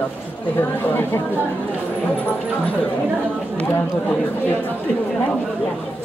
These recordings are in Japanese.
やっつっていらんこと言ってって。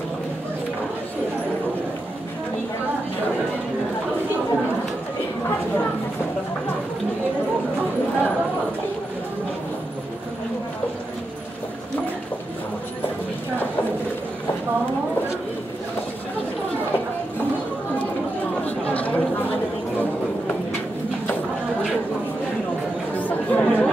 Oh.